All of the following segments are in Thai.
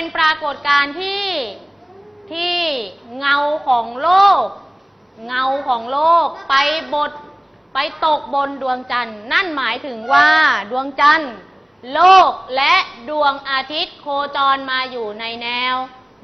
เป็นปรากฏการณ์ที่ที่เงาของโลก เงาของโลกไปบดไปตกบนดวงจันทร์ นั่นหมายถึงว่าดวงจันทร์ โลกและดวงอาทิตย์โคจรมาอยู่ในแนว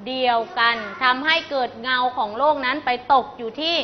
เดียวกันทำให้เกิดเงาของโลกนั้นไปตกอยู่ที่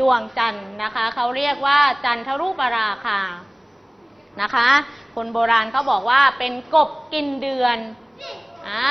ดวงจันทร์นะคะ เขาเรียกว่าจันทรุปราคานะคะ คนโบราณเขาบอกว่าเป็นกบกินเดือน อ่า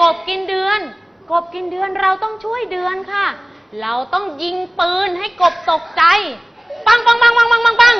กบกินเดือน กบกินเดือนเราต้องช่วยเดือนค่ะ เราต้องยิงปืนให้กบตกใจ ปังปังปังปังปังปังปัง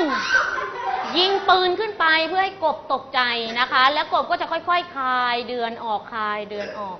ยิงปืนขึ้นไปเพื่อให้กบตกใจนะคะ แล้วกบก็จะค่อยๆคายเดือนออกคายเดือนออก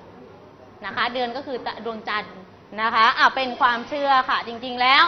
นะคะ เดือนก็คือดวงจันทร์นะคะอะเป็นความเชื่อค่ะ จริง ๆแล้ว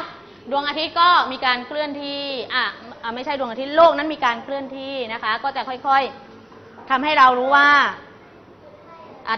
ดวงอาทิตย์ก็มีการเคลื่อนที่อะไม่ใช่ดวงอาทิตย์โลกนั้นมีการเคลื่อนที่นะคะ ก็จะค่อยๆทำให้เรารู้ว่า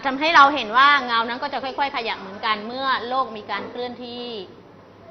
ทำให้เราเห็นว่าเงานั้นก็จะค่อย ๆ ขยับเหมือนกันเมื่อโลกมีการเคลื่อนที่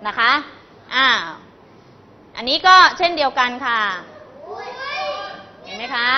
นะคะอ่าอันนี้ก็เช่นเดียวกันค่ะ เห็นไหมคะ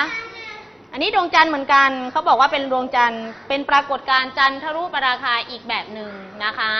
อันนี้ดวงจันทร์เหมือนกันเขาบอกว่าเป็นดวงจันทร์เป็นปรากฏการณ์จันทรุปราคาอีกแบบหนึ่งนะคะ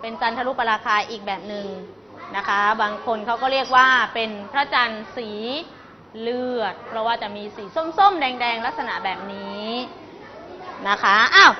เป็นจันทรุปราคาอีกแบบหนึ่งนะคะ บางคนเขาก็เรียกว่าเป็นพระจันทร์สีเลือด เพราะว่าจะมีสีส้มๆ แดง ๆ ลักษณะแบบนี้ นะคะอ้าว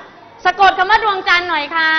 สะกดคำว่าดวงจันทร์หน่อยค่ะ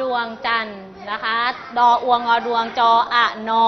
ดวงจันทร์นะคะ ดออวงอดวงจออะนอ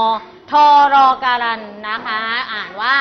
ทอรอการันนะคะ อ่านว่า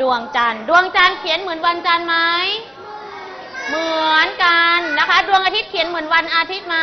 ดวงจันทร์ ดวงจันทร์เขียนเหมือนวันจันทร์ไหมเหมือนกันนะคะ ดวงอาทิตย์เขียนเหมือนวันอาทิตย์ไหม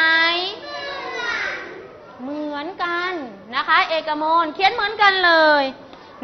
มือนกันนะคะ เอกมลเขียนเหมือนกันเลย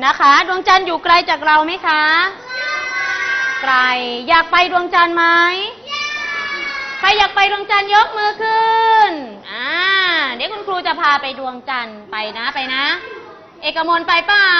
นะคะ ดวงจันทร์อยู่ไกลจากเราไหมคะไกลอยากไปดวงจันทร์ไหมใครอยากไปดวงจันทร์ยกมือขึ้นอ่าเดี๋ยวคุณครูจะพาไปดวงจันทร์ไปนะไปนะ เอกมลไปเปล่า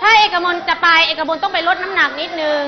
ถ้าเอกมลจะไปเอกมลต้องไปลดน้ำหนักนิดนึง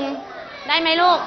ได้ไหมลูก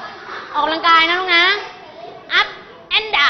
ออกกำลังกายนะลูกนะ up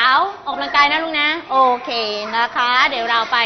and down ออกกำลังกายนะลูกนะ โอเคนะคะ เดี๋ยวเราไป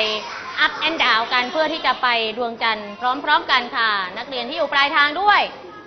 up and down กันเพื่อที่จะไปดวงจันทร์พร้อมๆกันค่ะ นักเรียนที่อยู่ปลายทางด้วย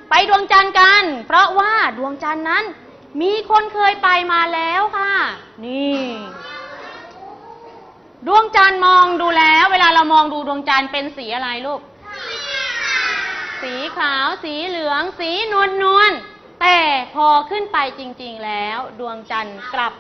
ไปดวงจันทร์กัน เพราะว่าดวงจันทร์นั้น มีคนเคยไปมาแล้วค่ะ นี่ ดวงจันทร์มองดูแล้ว เวลาเรามองดูดวงจันทร์เป็นสีอะไรลูก สีขาว สีเหลือง สีนวลนวลแต่พอขึ้นไปจริง ๆ แล้ว ดวงจันทร์กลับ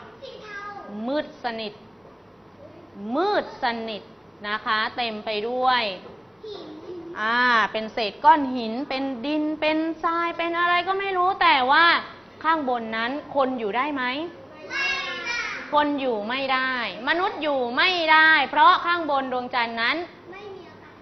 มืดสนิท มืดสนิทนะคะ เต็มไปด้วยอ่าเป็นเศษก้อนหินเป็นดินเป็นทรายเป็นอะไรก็ไม่รู้แต่ว่าข้างบนนั้นคนอยู่ได้ไหมคนอยู่ไม่ได้ มนุษย์อยู่ไม่ได้ เพราะข้างบนดวงจันทร์นั้น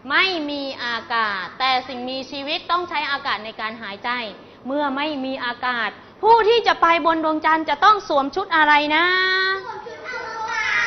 ไม่มีอากาศ แต่สิ่งมีชีวิตต้องใช้อากาศในการหายใจ เมื่อไม่มีอากาศ ผู้ที่จะไปบนดวงจันทร์จะต้องสวมชุดอะไรนะสวม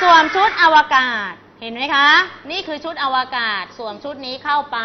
สวมชุดอวกาศ เห็นไหมคะ นี่คือชุดอวกาศ สวมชุดนี้เข้าไป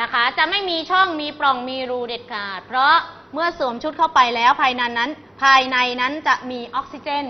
นะคะ จะไม่มีช่องมีปล่องมีรูเด็ดขาด เพราะเมื่อสวมชุดเข้าไปแล้วภายในนั้น ภายในนั้นจะมีออกซิเจน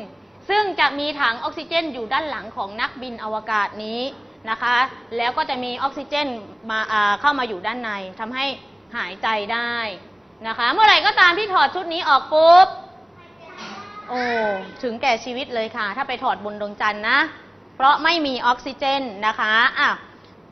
ซึ่งจะมีถังออกซิเจนอยู่ด้านหลังของนักบินอวกาศนี้นะคะ แล้วก็จะมีออกซิเจนมาาเข้ามาอยู่ด้านในทำให้หายใจได้นะคะ เมื่อไหร่ก็ตามที่ถอดชุดนี้ออกปุ๊บ อ้ถึงแก่ชีวิตเลยค่ะ ถ้าไปถอดบนดวงจันทร์นะ เพราะไม่มีออกซิเจนนะคะอะ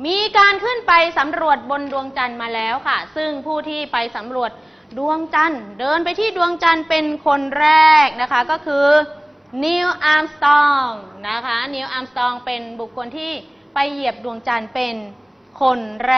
มีการขึ้นไปสำรวจบนดวงจันทร์มาแล้วค่ะ ซึ่งผู้ที่ไปสำรวจดวงจันทร์ เดินไปที่ดวงจันทร์เป็นคนแรกนะคะก็คือนีล อาร์มสตรองนะคะนีล อาร์มสตรองเป็นบุคคลที่ไปเหยียบดวงจันทร์เป็นคนแร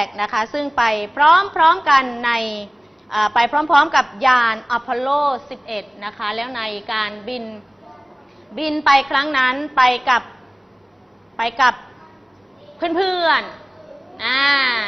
กนะคะ ซึ่งไปพร้อมๆกันใน ไปพร้อมๆกับยานอพอลโล 11 นะคะ แล้วในการบินบินไปครั้งนั้นไปกับไปกับเพื่อนๆอ่า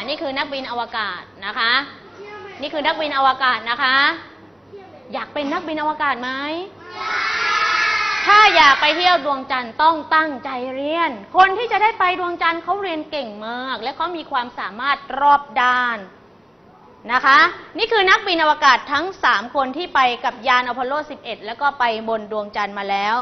นี่คือนักบินอวกาศนะคะ นี่คือนักบินอวกาศนะคะ อยากเป็นนักบินอวกาศไหมถ้าอยากไปเที่ยวดวงจันทร์ต้องตั้งใจเรียน คนที่จะได้ไปดวงจันทร์เขาเรียนเก่งมาก และเขามีความสามารถรอบด้าน นะคะ นี่คือนักบินอวกาศทั้ง 3 คนที่ไปกับยานอพอลโล 11 แล้วก็ไปบนดวงจันทร์มาแล้ว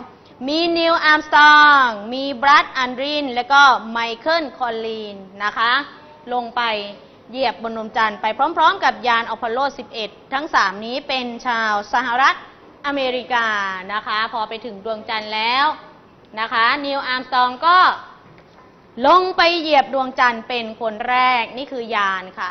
มีนีล อาร์มสตรองมีบัซ อัลดริน แล้วก็ไมเคิลคอลลินส์นะคะ ลงไปเหยียบบนดวงจันทร์ไปพร้อมๆ กับยานอพอลโล 11 ทั้ง 3 นี้เป็นชาวสหรัฐอเมริกานะคะ พอไปถึงดวงจันทร์แล้วนะคะนีล อาร์มสตรองก็ลงไปเหยียบดวงจันทร์เป็นคนแรกนี่คือยานค่ะ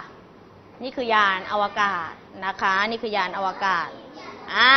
นี่คือยานอวกาศนะคะ นี่คือยานอวกาศอ่า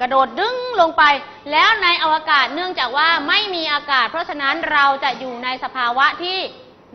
กระโดดดึงลงไป แล้วในอวกาศเนื่องจากว่าไม่มีอากาศ เพราะฉะนั้นเราจะอยู่ในสภาวะที่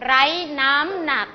ไร้น้ำหนัก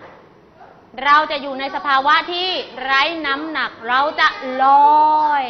เราจะอยู่ในสภาวะที่ไร้น้ำหนัก เราจะลอย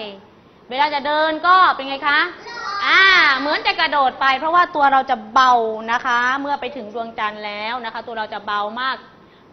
เวลาจะเดินก็เป็นไงคะอ่าเหมือนจะกระโดดไป เพราะว่าตัวเราจะเบานะคะ เมื่อไปถึงดวงจันทร์แล้วนะคะ ตัวเราจะเบามาก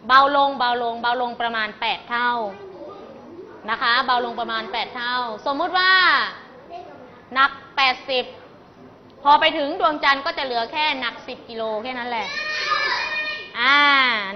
เบาลงเบาลงเบาลงประมาณ 8 เท่านะคะ เบาลงประมาณ 8 เท่า สมมุติว่าหนัก 80 พอไปถึงดวงจันทร์ก็จะเหลือแค่หนัก 10 กิโลแค่นั้นแหละอ่า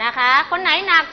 นะคะ คนไหนหนัก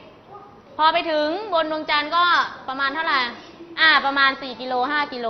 40 พอไปถึงบนดวงจันทร์ก็ประมาณเท่าไหร่อ่าประมาณ 4 กิโล 5 กิโล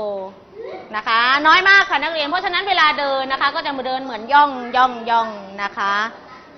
นะคะ น้อยมากค่ะนักเรียนเพราะฉะนั้นเวลาเดินนะคะ ก็จะมาเดินเหมือนย่องย่องย่องนะคะ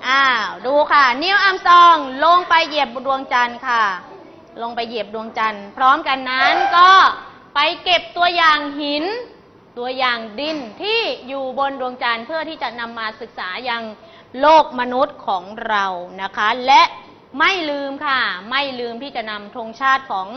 อ้าวดูค่ะ นิวอัมสตองลงไปเหยียบดวงจันทร์ค่ะ ลงไปเหยียบดวงจันทร์ พร้อมกันนั้นก็ไปเก็บตัวอย่างหิน ตัวอย่างดินที่อยู่บนดวงจันทร์เพื่อที่จะนำมาศึกษายังโลกมนุษย์ของเรานะคะ และไม่ลืมค่ะ ไม่ลืมที่จะนำธงชาติของ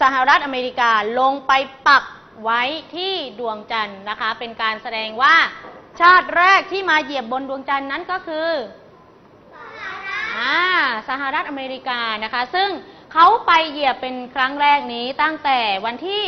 สหรัฐอเมริกาลงไปปักไว้ที่ดวงจันทร์นะคะ เป็นการแสดงว่าชาติแรกที่มาเหยียบบนดวงจันทร์นั้นก็คือ อ่าสหรัฐอเมริกานะคะ ซึ่งเขาไปเหยียบเป็นครั้งแรกนี้ตั้งแต่วันที่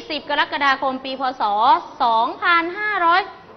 20 กรกฎาคมปี พศ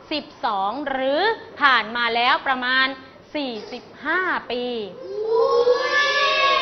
2512 หรือผ่านมาแล้วประมาณ 45 ปี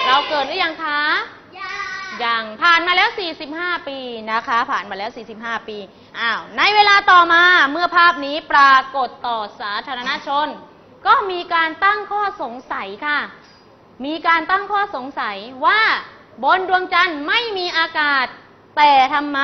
เราเกิดหรือยังคะยังผ่านมาแล้ว 45 ปีนะคะ ผ่านมาแล้ว 45 ปี อ้าว ในเวลาต่อมาเมื่อภาพนี้ปรากฏต่อสาธารณชน ก็มีการตั้งข้อสงสัยค่ะ มีการตั้งข้อสงสัยว่าบนดวงจันทร์ไม่มีอากาศ แต่ทำไม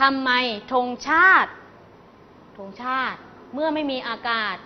ทำไมธงชาติธงชาติเมื่อไม่มีอากาศ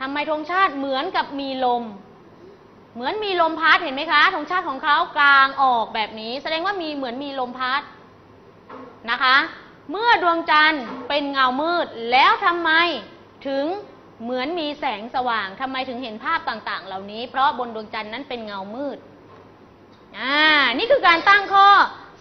ทำไมธงชาติเหมือนกับมีลม เหมือนมีลมพัดเห็นไหมคะธงชาติของเขากลางออกแบบนี้ แสดงว่ามีเหมือนมีลมพัดนะคะ เมื่อดวงจันทร์เป็นเงามืด แล้วทำไมถึง เหมือนมีแสงสว่างทำไมถึงเห็นภาพต่างๆ เหล่านี้ เพราะบนดวงจันทร์นั้นเป็นเงามืดอ่านี่คือการตั้งข้อ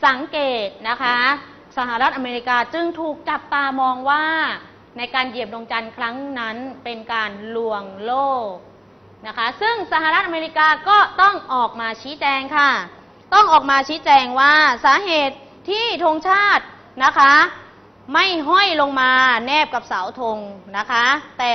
สังเกตนะคะ สหรัฐอเมริกาจึงถูกจับตามองว่า ในการเหยียบดวงจันทร์ครั้งนั้นเป็นการลวงโลกนะคะ ซึ่งสหรัฐอเมริกาก็ต้องออกมาชี้แจงค่ะ ต้องออกมาชี้แจงว่าสาเหตุที่ธงชาตินะคะ ไม่ห้อยลงมาแนบกับเสาธงนะคะ แต่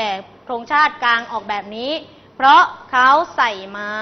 ธงชาติกลางออกแบบนี้ เพราะเขาใส่ไม้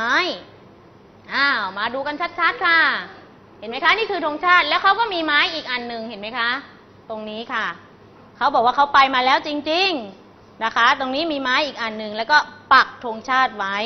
อ้าว มาดูกันชัดๆค่ะ เห็นไหมคะ นี่คือธงชาติแล้วเขาก็มีไม้อีกอันหนึ่งเห็นไหมคะ ตรงนี้ค่ะ เขาบอกว่าเขาไปมาแล้วจริง ๆนะคะ ตรงนี้มีไม้อีกอันหนึ่งแล้วก็ปักธงชาติไว้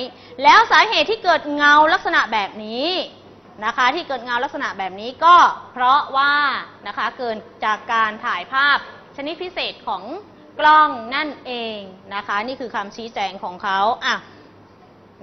แล้วสาเหตุที่เกิดเงาลักษณะแบบนี้นะคะ ที่เกิดเงาลักษณะแบบนี้ก็เพราะว่านะคะเกิดจากการถ่ายภาพชนิดพิเศษของ กล้องนั่นเองนะคะ นี่คือคำชี้แจงของเขาอะ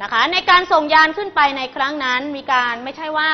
นะคะในการส่งยานขึ้นไปในครั้งนั้นมีการไม่ใช่ว่า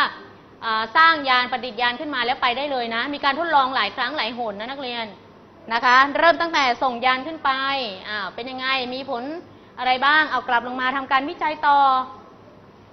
สร้างยานประดิษฐ์ยานขึ้นมาแล้วไปได้เลยนะ มีการทดลองหลายครั้งหลายหนนะนักเรียนนะคะ เริ่มตั้งแต่ส่งยานขึ้นไปอ้าวเป็นยังไงมีผลอะไรบ้างเอากลับลงมาทำการวิจัยต่อ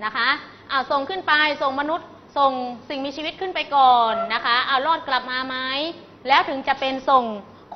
นะคะเอาส่งขึ้นไปส่งมนุษย์ส่งสิ่งมีชีวิตขึ้นไปก่อนนะคะเอารอดกลับมาไหมแล้วถึงจะเป็นส่ง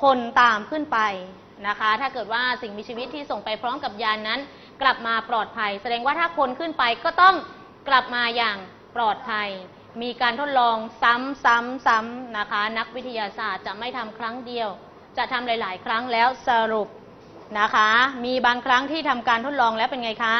คนตามขึ้นไปนะคะ ถ้าเกิดว่าสิ่งมีชีวิตที่ส่งไปพร้อมกับยานนั้น กลับมาปลอดภัย แสดงว่าถ้าคนขึ้นไปก็ต้องกลับมาอย่างปลอดภัย มีการทดลองซ้ำซ้ำซ้ำนะคะ นักวิทยาศาสตร์จะไม่ทำครั้งเดียว จะทำหลาย ๆ ครั้งแล้วสรุปนะคะ มีบางครั้งที่ทำการทดลองแล้วเป็นไงคะ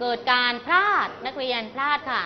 เกิดการพลาดนักเรียนพลาดค่ะ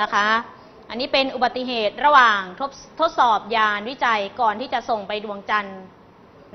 นะคะ อันนี้เป็นอุบัติเหตุระหว่างทดทดสอบยานวิจัยก่อนที่จะส่งไปดวงจันทร์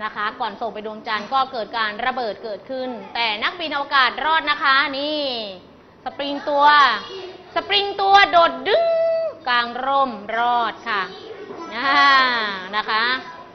นะคะ ก่อนส่งไปดวงจันทร์ก็เกิดการระเบิดเกิดขึ้น แต่นักบินอวกาศรอดนะคะ นี่ สปริงตัว สปริงตัวโดดดึงกลางร่มรอดค่ะอ่นะคะ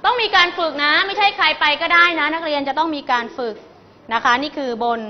ต้องมีการฝึกนะ ไม่ใช่ใครไปก็ได้นะ นักเรียนจะต้องมีการฝึกนะคะ นี่คือบน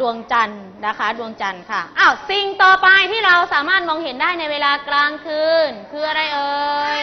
ดวงจันทร์นะคะ ดวงจันทร์ค่ะอ้าวสิ่งต่อไปที่เราสามารถมองเห็นได้ในเวลากลางคืน คืออะไรเอ่ย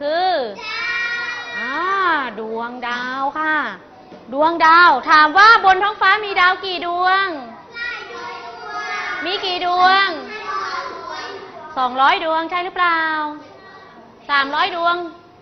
คืออ่าดวงดาวค่ะ ดวงดาวถามว่าบนท้องฟ้ามีดาวกี่ดวง มีกี่ดวงสองร้อยดวงใช่หรือเปล่าสามร้อยดวง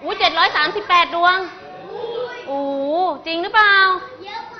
อู้เจ็ดร้อยสามสิบแปดดวงอู้จริงหรือเปล่า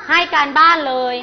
ให้การบ้านเลย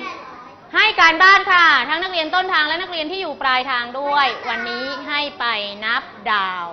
ให้การบ้านค่ะ ทั้งนักเรียนต้นทางและนักเรียนที่อยู่ปลายทางด้วย วันนี้ให้ไปนับดาว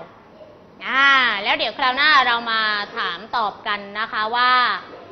อ่าแล้วเดี๋ยวคราวหน้าเรามาถามตอบกันนะคะว่า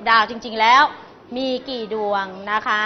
ดาวจริง ๆแล้ว มีกี่ดวงนะคะ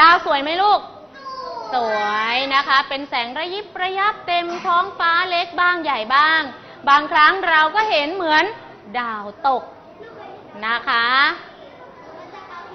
ดาวสวยไหมลูก สวยนะคะ เป็นแสงระยิบระยับเต็มท้องฟ้าเล็กบ้างใหญ่บ้าง บางครั้งเราก็เห็นเหมือนดาวตกนะคะ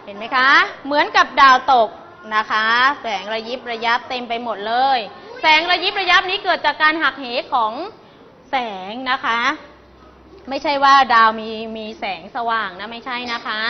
เห็นไหมคะ เหมือนกับดาวตก นะคะ แสงระยิบระยับเต็มไปหมดเลย แสงระยิบระยับนี้เกิดจากการหักเหของแสงนะคะ ไม่ใช่ว่าดาวมีมีแสงสว่างนะไม่ใช่นะคะ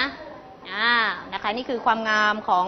อ่านะคะ นี่คือความงามของ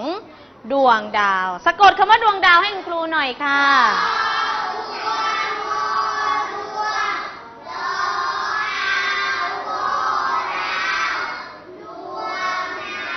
ดวงดาว สะกดคำว่าดวงดาวให้คุณครูหน่อยค่ะ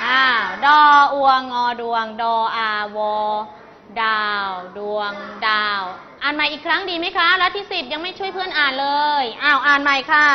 อ้า ดออวงอดวง ดออาวอดาว ดวง ดาว อ่านใหม่อีกครั้งดีไหมคะรัฐสิทธิ์ยังไม่ช่วยเพื่อนอ่านเลย อ้าว อ่านใหม่ค่ะ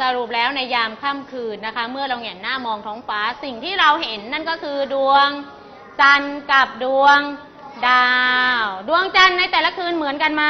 สรุปแล้วในยามค่ำคืนนะคะ เมื่อเราเหงนหน้ามองท้องฟ้า สิ่งที่เราเห็นนั่นก็คือดวงจันทร์กับดวง ดาว ดวงจันทร์ในแต่ละคืนเหมือนกันไหม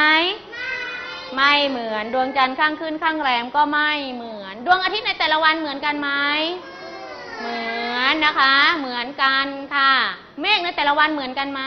ไม่เหมือนดวงจันทร์ข้างคืนข้างแรมก็ไม่เหมือน ดวงอาทิตย์ในแต่ละวันเหมือนกันไหมเหมือนนะคะ เหมือนกันค่ะ เมฆในแต่ละวันเหมือนกันไหม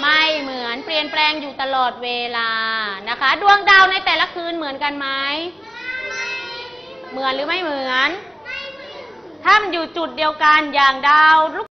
ไม่เหมือนเปลี่ยนแปลงอยู่ตลอดเวลานะคะ ดวงดาวในแต่ละคืนเหมือนกันไหมเหมือนหรือไม่เหมือน ถ้ามันอยู่จุดเดียวกันอย่างดาวลูก